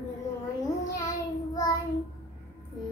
Good morning everyone.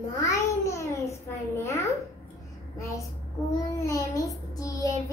My name is Vanya. My school name is GAV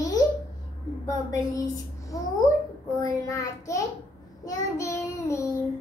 Bubbly School, Gold Market, New Delhi.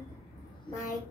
My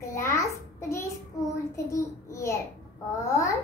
class preschool 3 year old.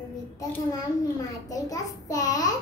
अभी तक नाम हिमाचल का सैर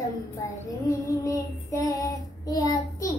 सितंबर महीने से आती।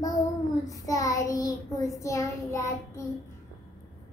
बहुत सारी खुशियाँ लाती।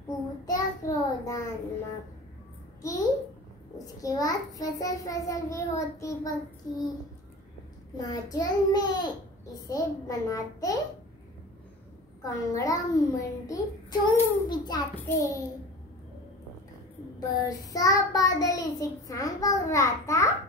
पूता क्रोधान की, उसके बाद फ़सल फ़सल भी होती पक्की। नाचल में इसे बनाते। कांगड़ा मंडी चूम बिचाते बरसा बादल इसे किसान पक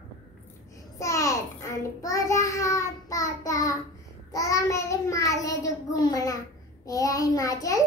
पानी पर रहा ताता तरा मेरे माले जो घूमना, मेरा हिमाचल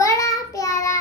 बड़ा प्यारा।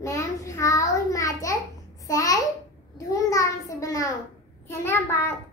मैम हाउ हिमाचल शहर धूमधाम से बनाओ है ना बात?